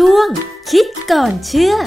ช่วง คิดก่อนเชื่อพ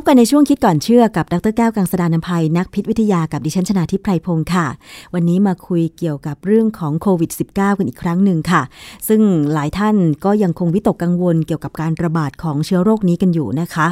บกันในช่วงคิดก่อนเชื่อกับดรแก้วกังสดานนภัยนักพิษวิทยากับดิฉันชนาทิพไพรพงศ์ค่ะ วันนี้มาคุยเกี่ยวกับเรื่องของโควิด -19 กันอีกครั้งหนึ่งค่ะ ซึ่งหลายท่านก็ยังคงวิตกกังวลเกี่ยวกับการระบาดของเชื้อโรคนี้กันอยู่นะคะ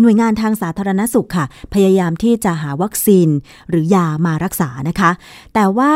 หน่วยงานทางสาธารณสุขค่ะ พยายามที่จะหาวัคซีนหรือยามารักษานะคะ แต่ว่า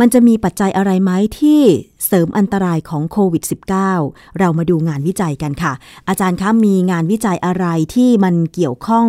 มันจะมีปัจจัยอะไรไหมที่เสริมอันตรายของโควิด -19 เรามาดูงานวิจัยกันค่ะ อาจารย์คะมีงานวิจัยอะไรที่มันเกี่ยวข้อง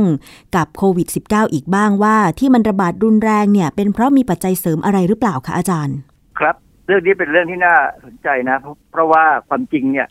กับโควิด -19 อีกบ้างว่าที่มันระบาดรุนแรงเนี่ย เป็นเพราะมีปัจจัยเสริมอะไรหรือเปล่าคะอาจารย์ ครับ เรื่องนี้เป็นเรื่องที่น่าสนใจนะ เพราะว่าความจริงเนี่ย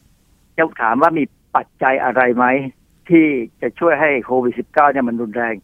จะถามว่ามีปัจจัยอะไรไหม ที่จะช่วยให้โควิด -19 เนี่ยมันรุนแรง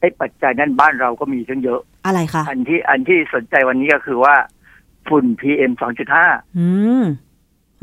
ไอ้ปัจจัยนั้นบ้านเราก็มีทั้งเยอะ อะไรคะ อันที่อันที่สนใจวันนี้ก็คือว่า ฝุ่น PM 2.5อืม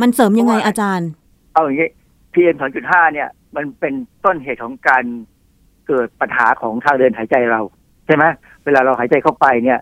มันเสริมยังไงอาจารย์ เอาอย่างนี้ PM 2.5เนี่ย มันเป็นต้นเหตุของการเกิดปัญหาของทางเดินหายใจเรา ใช่ไหมเวลาเราหายใจเข้าไปเนี่ย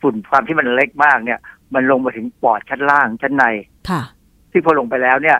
ฝุ่นความที่มันเล็กมากเนี่ย มันลงมาถึงปอดชั้นล่างชั้นใน ค่ะ ที่พอลงไปแล้วเนี่ย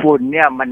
ฝุ่นเนี่ยมัน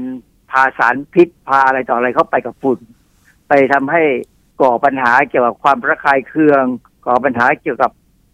พาสารพิษพาอะไรต่ออะไรเข้าไปกับฝุ่น ไปทำให้ก่อปัญหาเกี่ยวกับความระคายเคือง ก่อปัญหาเกี่ยวกับ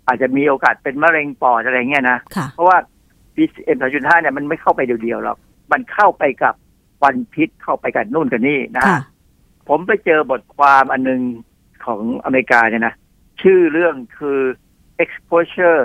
อาจจะมีโอกาสเป็นมะเร็งปอดอะไรเงี้ยนะค่ะเพราะว่า PM 2.5เนี่ยมันไม่เข้าไปเดียวๆหรอกมันเข้าไปกับควันพิษเข้าไปกับนู่นกับนี่นะฮะค่ะผมไปเจอบทความอันหนึงของอเมริกาเนี่ยนะ ชื่อเรื่องคือ exposure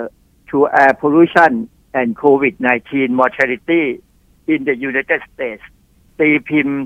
to air pollution and COVID-19 mortality in the United States ตีพิมพ์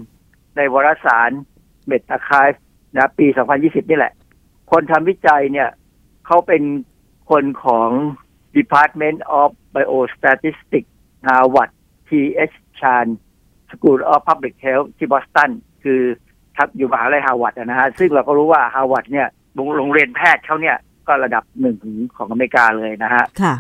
ในวารสาร medRxiv นะปี 2020 นี่แหละ คนทำวิจัยเนี่ยเขาเป็นคนของ Department of Biostatistics Harvard T.H. Chan School of Public Health ที่บอสตันคือทับอยู่มหาลัยฮาร์วาร์ดนะฮะ ซึ่งเราก็รู้ว่าฮาร์วาร์ดเนี่ยโรงโรงเรียนแพทย์เขาเนี่ย ก็ระดับหนึ่งของอเมริกาเลยนะฮะค่ะ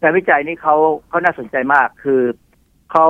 งานวิจัยนี้เขาเขาน่าสนใจมากคือเขา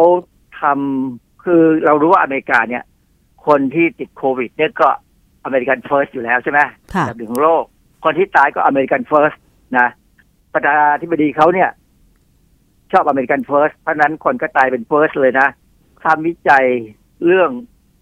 ทำ คือเรารู้ว่าอเมริกาเนี่ย คนที่ติดโควิด เนี่ยก็ American first อยู่แล้วใช่ไหมค่ะอันดับหนึ่งของโลก คนที่ตายก็ American first นะประธานาธิบดีเขาเนี่ย ชอบ American first เพราะฉะนั้นคนก็ตายเป็น first เลยนะทำวิจัยเรื่อง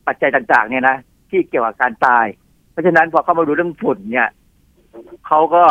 ปัจจัยต่าง ๆ เนี่ยนะที่เกี่ยวกับการตาย เพราะฉะนั้นพอเขามาดูเรื่องฝุ่นเนี่ยเขาก็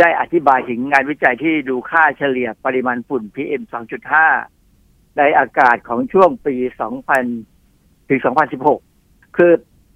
ได้อธิบายถึงงานวิจัยที่ดูค่าเฉลี่ยปริมาณฝุ่น PM 2.5 ในอากาศของช่วงปี 2000 ถึง 2016 คือ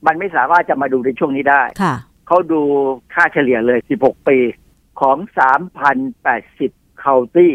มันไม่สามารถจะมาดูในช่วงนี้ได้ค่ะเขาดูค่าเฉลี่ยเลย 16 ปีของ 3,080 เคาน์ตี้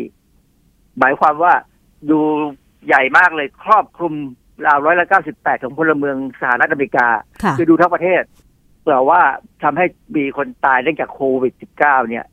หมายความว่าดูใหญ่มากเลยครอบคลุมราวร้อยละ98ของพลเมืองสหรัฐอเมริกาค่ะคือดูทั้งประเทศแต่ว่าทำให้มีคนตายเนื่องจากโควิด19เนี่ย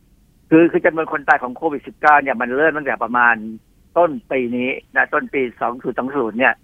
คือคือจำนวนคนตายของโควิด19เนี่ยมันเริ่มตั้งแต่ประมาณ ต้นปีนี้นะต้นปี 2020 เนี่ย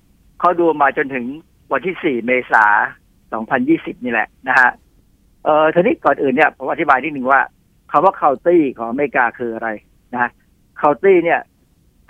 เขาดูมาจนถึงวันที่ 4 เมษา 2020 นี่แหละนะฮะเอ่อทีนี้ก่อนอื่นเนี่ยผมอธิบายนิดหนึ่งว่าคำว่า county ของอเมริกาคืออะไรนะฮะ county เนี่ย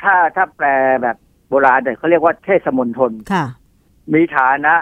ถ้าถ้าแปลแบบโบราณเนี่ยเขาเรียกว่าเทศมณฑลค่ะมีฐานะ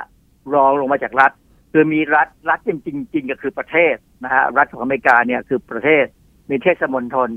รองลงมาจากรัฐ คือมีรัฐรัฐจริงๆจริงๆก็คือประเทศนะฮะรัฐของอเมริกาเนี่ยคือประเทศ มีเทศมณฑล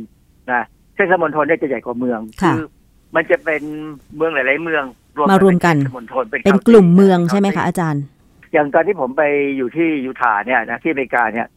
นะเทศมณฑลเนี่ยจะใหญ่กว่าเมืองค่ะ มันจะเป็นเมืองหลาย ๆ เมืองมารวมกันเป็เทศมณฑลเป็นเป็น county กลุ่มเมืองใช่ไหม county คะอาจารย์ อย่างตอนที่ผมไปอยู่ที่ยูทาห์เนี่ยนะที่อเมริกาเนี่ย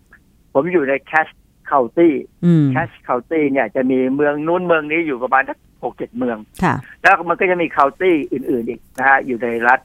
ผมอยู่ใน Cache County อืม Cache County เนี่ยจะมีเมืองนู้นเมืองนี้อยู่ประมาณสักหกเจ็ดเมืองค่ะแล้วมันก็จะมี county อื่น ๆ อีกนะฮะอยู่ในรัฐ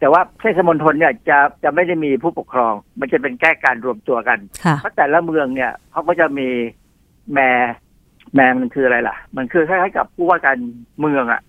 แต่ว่าเทศมณฑลเนี่ยจะจะไม่ได้มีผู้ปกครอง มันจะเป็นแค่การรวมตัวกันค่ะเพราะแต่ละเมืองเนี่ยเขาก็จะมี mayor mayor มันคืออะไรล่ะ มันคือคล้ายๆกับผู้ว่าการเมืองอะ่ะ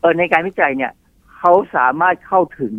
เออในการวิจัยเนี่ย เขาสามารถเข้าถึง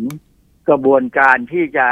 กระบวนการที่จะ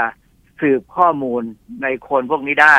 สืบข้อมูลในคนพวกนี้ได้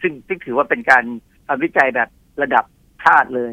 ซึ่งซึ่งถือว่าเป็นการทำวิจัยแบบระดับชาติเลย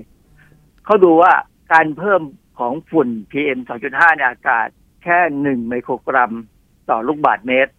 เขาดูว่าการเพิ่มของฝุ่น PM 2.5 ในอากาศ แค่หนึ่งไมโครกรัมต่อลูกบาศก์เมตร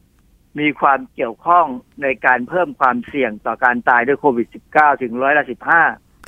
มีความเกี่ยวข้องในการเพิ่มความเสี่ยงต่อการตายด้วยโควิด -19 ถึงร้อยละสิบห้า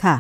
ค่ะ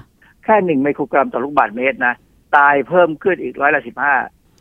ค่หนึ่งไมโครกรัมต่อลูกบาศก์เมตรนะ ตายเพิ่มขึ้นอีกร้อยละสิบห้า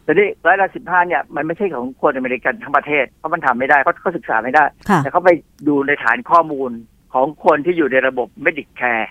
แต่นี่ร้อยละสิบห้าเนี่ยมันไม่ใช่ของคนอเมริกันทั้งประเทศเพราะมันทำไม่ได้เพราะเขาศึกษาไม่ได้ค่ะแต่เขาไปดูในฐานข้อมูลของคนที่อยู่ในระบบ Medicare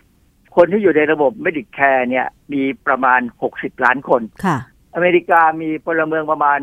คคนที่อยู่ในระบบ Medicare เนี่ยมีประมาณ60ล้านคนค่ะ อเมริกามีพลเมืองประมาณ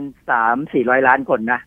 3-400ล้านคนนะ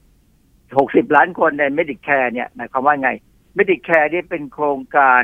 60ล้านคนใน Medicare เนี่ยหมายความว่าไง Medicare นี่เป็นโครงการ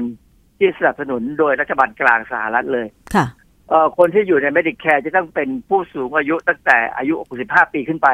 ที่สนับสนุนโดยรัฐบาลกลางสหรัฐเลย ค่ะเอ่อคนที่อยู่ใน Medicare จะต้องเป็นผู้สูงอายุตั้งแต่อายุ 65 ปีขึ้นไป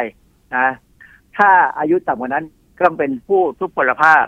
นะ ถ้าอายุต่ำกว่านั้นก็ต้องเป็นผู้ทุพพลภาพ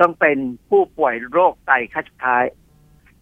ต้องเป็นผู้ป่วยโรคไตขั้นสุดท้าย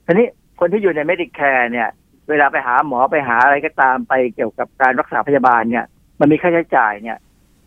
ทีนี้คนที่อยู่ใน Medicare เนี่ย เวลาไปหาหมอไปหาอะไรก็ตามไปเกี่ยวกับการรักษาพยาบาลเนี่ย มันมีค่าใช้จ่ายเนี่ย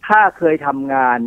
ถ้าเคยทำงาน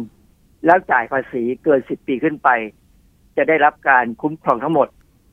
แล้วจ่ายภาษีเกิน10ปีขึ้นไป จะได้รับการคุ้มครองทั้งหมด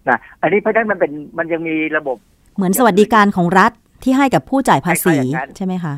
นะอันนี้เพราะฉะนั้นมันเป็นมันยังมีระบบ เหมือนสวัสดิการของรัฐที่ให้กับผู้จ่ายภาษีคล้ายๆอย่างนั้นใช่ไหมคะ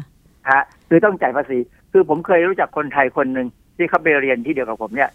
ฮะคือต้องจ่ายภาษี คือผมเคยรู้จักคนไทยคนหนึ่งที่เขาไปเรียนที่เดียวกับผมเนี่ย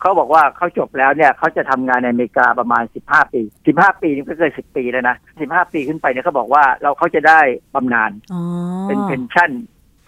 เขาบอกว่าเขาจบแล้วเนี่ยเขาจะทำงานในอเมริกาประมาณ15ปี15ปีนี่ก็เกิน10ปีแล้วนะ15ปีขึ้นไปเนี่ยเขาบอกว่าเราเขาจะได้บำนาญอ๋อเป็นเพนชั่น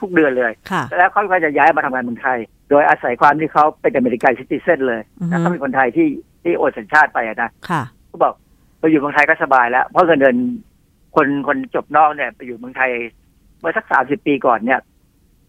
ทุกเดือนเลยค่ะแล้วเขาก็จะย้ายมาทำงานเมืองไทย โดยอาศัยความที่เขาเป็นอเมริกันซิติเซนเลยอือฮึนะเขาเป็นคนไทยที่ที่โอนสัญชาติไปอะนะ ค่ะเขาบอกไปอยู่เมืองไทยก็สบายแล้ว เพราะเงินเดือนคนคนจบนอกเนี่ย ไปอยู่เมืองไทยเมื่อสักสามสิบปีก่อนเนี่ย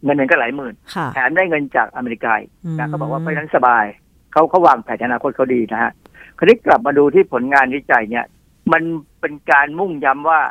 เงินเดือนก็หลายหมื่นค่ะแถมได้เงินจากอเมริกาอีกมนะเขาบอกว่าเพราะฉะนั้นสบายเขาเขาวางแผนอนาคตเขาดีนะฮะคราวนี้กลับมาดูที่ผลงานวิจัยเนี่ย มันเป็นการมุ่งย้ำว่า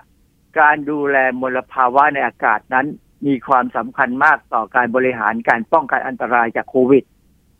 การดูแลมลภาวะในอากาศนั้น มีความสำคัญมากต่อการบริหารการป้องกันอันตรายจากโควิด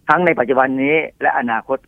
ทั้งในปัจจุบันนี้และอนาคต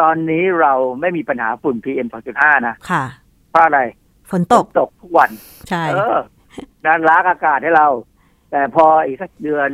ตอนนี้เราไม่มีปัญหาฝุ่น PM 2.5 นะค่ะ เพราะอะไร ฝนตกตกทุกวัน ใช่ เออการล้างอากาศให้เรา แต่พออีกสักเดือน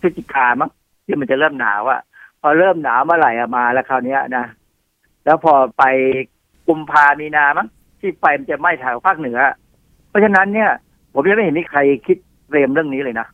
พฤศจิกามั้งที่มันจะเริ่มหนาวอะพอเริ่มหนาวเมื่อไหร่อะมาแล้วคราวเนี้ยนะ แล้วพอไปกุมภามีนามั้งที่ไฟมันจะไหม้แถวภาคเหนือ เพราะฉะนั้นเนี่ย ผมยังไม่เห็นมีใครคิดเตรียมเรื่องนี้เลยนะ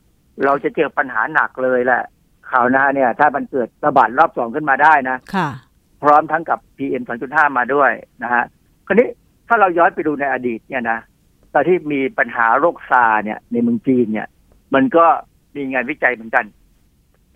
เราจะเจอปัญหาหนักเลยแหละข่าวหน้าเนี่ย ถ้ามันเกิดระบาดรอบสองขึ้นมาได้นะค่ะ พร้อมทั้งกับ PM 2.5 มาด้วยนะฮะคราวนี้ถ้าเราย้อนไปดูในอดีตเนี่ยนะตอนที่มีปัญหาโรคซาร์เนี่ย ในเมืองจีนเนี่ย มันก็มีงานวิจัยเหมือนกัน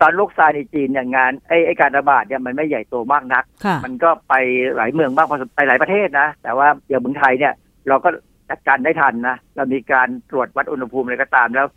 ตอนโรคซาร์ในจีนเนี่ยงานไอ้ไอ้การระบาดเนี่ยมันไม่ใหญ่โตมากนักค่ะมันก็ไปหลายเมืองมากพอสมไปหลายประเทศนะ แต่ว่าอย่างเมืองไทยเนี่ย เราก็จัดการได้ทันนะ เรามีการตรวจวัดอุณหภูมิอะไรก็ตามแล้ว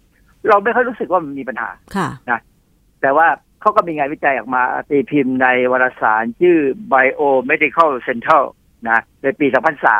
เราไม่ค่อยรู้สึกว่ามันมีปัญหาค่ะแต่ว่า เขาก็มีงานวิจัยออกมาตีพิมพ์ในวารสารชื่อ Biomedical Central นะในปี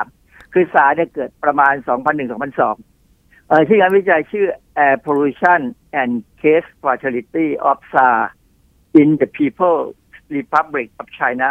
2003 คือสารเนี่ยเกิดประมาณ 2001-2002 เอ่อที่งานวิจัยชื่อ Air Pollution and Case Fatality of SAR in the People's Republic of China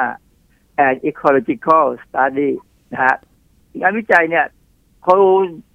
and Ecological Study นะฮะงานวิจัยเนี่ยเขา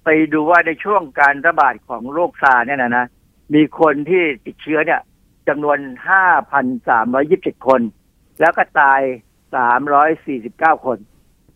ไปดูว่าในช่วงการระบาดของโรคซาเนี่ยนะนะมีคนที่ติดเชื้อเนี่ย จำนวน 5,327 คน แล้วก็ตาย 349 คน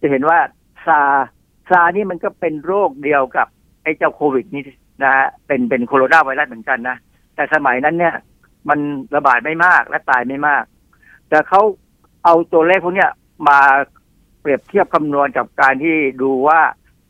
จะเห็นว่าซาซานี่มันก็เป็นโรคเดียวกับไอ้เจ้าโควิดนี่นะฮะเป็นเป็นโคโรนาไวรัสเหมือนกันนะ แต่สมัยนั้นเนี่ย มันระบาดไม่มากและตายไม่มาก แต่เขาเอาตัวเลขพวกเนี้ยมาเปรียบเทียบคำนวณกับการที่ดูว่า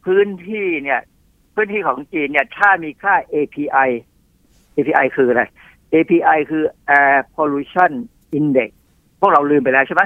พื้นที่เนี่ย พื้นที่ของจีนเนี่ย ถ้ามีค่า API API คืออะไร API คือ Air Pollution Index พวกเราลืมไปแล้วใช่ไหม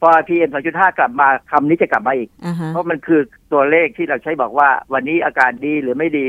พอ PM 2.5 กลับมาคำนี้จะกลับมาอีกอ่าฮะเพราะมันคือตัวเลขที่เราใช้บอกว่า วันนี้อาการดีหรือไม่ดี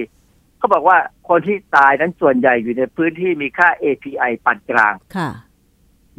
เขาบอกว่าคนที่ตายนั้นส่วนใหญ่อยู่ในพื้นที่มีค่า API ปานกลางค่ะ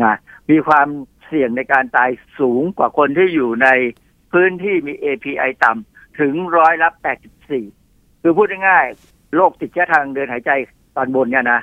นะมีความเสี่ยงในการตายสูงกว่าคนที่อยู่ในพื้นที่มี API ต่ำถึงร้อยละ84 คือพูดง่ายๆโรคติดเชื้อทางเดินหายใจตอนบนเนี่ยนะ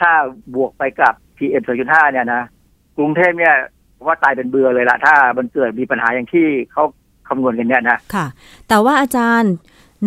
ถ้าบวกไปกับ PM 2.5 เนี่ยนะกรุงเทพเนี่ยว่าตายเป็นเบือเลยละถ้ามันเกิดมีปัญหาอย่างที่เขาคำนวณกันเนี่ยนะค่ะ แต่ว่าอาจารย์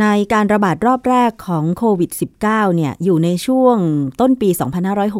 ในการระบาดรอบแรกของโควิด -19 เนี่ยอยู่ในช่วงต้นปี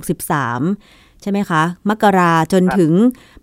2563 ใช่ไหมคะ มกราจนถึง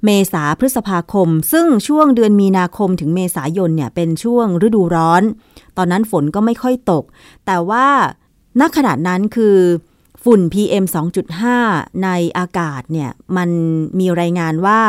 เมษาพฤษภาคม ซึ่งช่วงเดือนมีนาคมถึงเมษายนเนี่ยเป็นช่วงฤดูร้อน ตอนนั้นฝนก็ไม่ค่อยตก แต่ว่าณขณะนั้นคือ ฝุ่น PM 2.5 ในอากาศเนี่ยมันมีรายงานว่า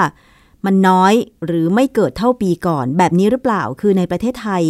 มันน้อยหรือไม่เกิดเท่าปีก่อน แบบนี้หรือเปล่าคือในประเทศไทย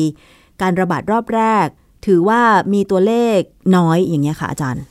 การระบาดรอบแรก ถือว่ามีตัวเลขน้อยอย่างเงี้ยค่ะอาจารย์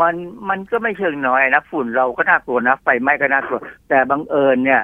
มันมันก็ไม่เชิงน้อยนะฝุ่นเราก็น่ากลัวนะไฟไหม้ก็น่ากลัว แต่บังเอิญเนี่ย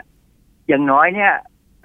อย่างน้อยเนี่ย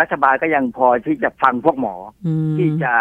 รัฐบาลก็ยังพอที่จะฟังพวกหมออืมที่จะ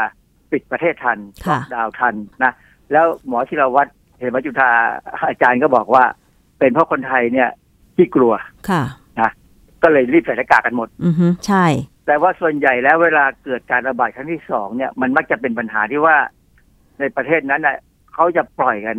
ปิดประเทศทันค่ะดาวน์ทันนะแล้วหมอธีรวัตร เหมจุธาอาจารย์ก็บอกว่า เป็นเพราะคนไทยเนี่ยที่กลัวค่ะก็เลยรีบใส่หน้ากากกันหมด อือฮึใช่ แต่ว่าส่วนใหญ่แล้วเวลาเกิดการระบาดครั้งที่สองเนี่ย มันมักจะเป็นปัญหาที่ว่า ในประเทศนั้นน่ะเขาจะปล่อยกัน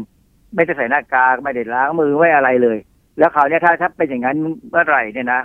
ไม่ได้ใส่หน้ากากไม่ได้ล้างมือไม่อะไรเลย แล้วเขาวเนี่ยถ้าถ้าเป็นอย่างนั้นเมื่อไหร่เนี่ยนะ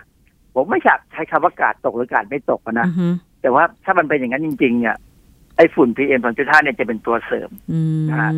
ผมไม่อยากใช้คำว่ากาดตกหรือกาดไม่ตกอะนะอือฮึแต่ว่าถ้ามันเป็นอย่างนั้นจริง ๆ เนี่ย ไอ้ฝุ่น PM 2.5เนี่ยจะเป็นตัวเสริมอืมนะฮะ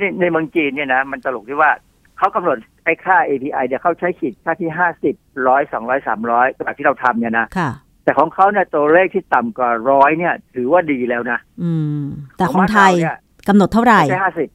นี่ในเมืองจีนเนี่ยนะมันตลกที่ว่าเขากำหนดไอ้ค่า API เดี๋ยวเขาใช้ขีดค่าที่ห้าสิบร้อยสองร้อยสามร้อยแบบที่เราทำเนี่ยนะค่ะแต่ของเขาเนี่ยตัวเลขที่ต่ำกว่าร้อยเนี่ย ถือว่าดีแล้วนะอืม แต่ของไทยบ้านเราเนี่ยกำหนดเท่าไหร่ไม่ใช่ห้าสิบ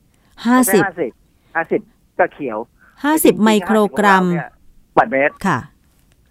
ห้าสิบห้าสิบห้าสิบก็เขียวห้าสิบไมโครกรัมจงๆ50ของเาเนี่ยบัตรเมตรค่ะ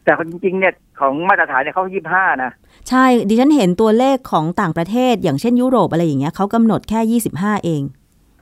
แต่จริงๆเนี่ย ของมาตรฐานเนี่ยเขายี่ห้านะ ใช่ดิฉันเห็นตัวเลขของต่างประเทศ อย่างเช่นยุโรปอะไรอย่างเงี้ยเขากำหนดแค่ยี่สิบห้าเอง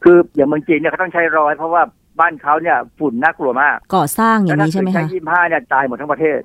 คืออย่างเมืองจีนเนี่ยเขาต้องใช้ร้อยเพราะว่าบ้านเขาเนี่ยฝุ่นน่ากลัวมาก ก่อสร้างอย่างแล้วนี้ใช่ไหมถ้าคะใช้ยี่ห้าเนี่ยตายหมดทั้งประเทศ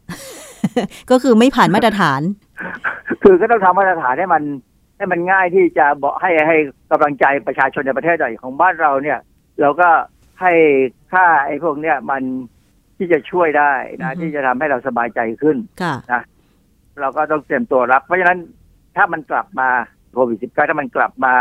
ก็คือไม่ผ่านมาตรฐาน คือก็ต้องทำมาตรฐานให้มันให้มันง่ายที่จะบอกให้ให้กำลังใจประชาชนในประเทศหน่อยของบ้านเราเนี่ย เราก็ให้ค่าไอ้พวกเนี้ยมัน ที่จะช่วยได้นะอือฮึที่จะทำให้เราสบายใจขึ้นค่ะเราก็ต้องเตรียมตัวรับ เพราะฉะนั้นถ้ามันกลับมาโควิดสิบเก้าถ้ามันกลับมา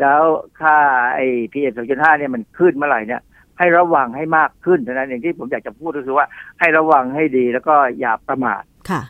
แล้วค่าไอ้พีเอ็มสองจุดห้าเนี่ยมันขึ้นเมื่อไหร่เนี่ยให้ระวังให้มากขึ้นเท่านั้นเองที่ผมอยากจะพูดก็คือว่าให้ระวังให้ดีแล้วก็อย่าประมาทค่ะ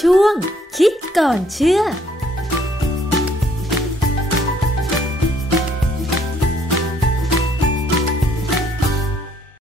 ช่วงคิดก่อนเชื่อ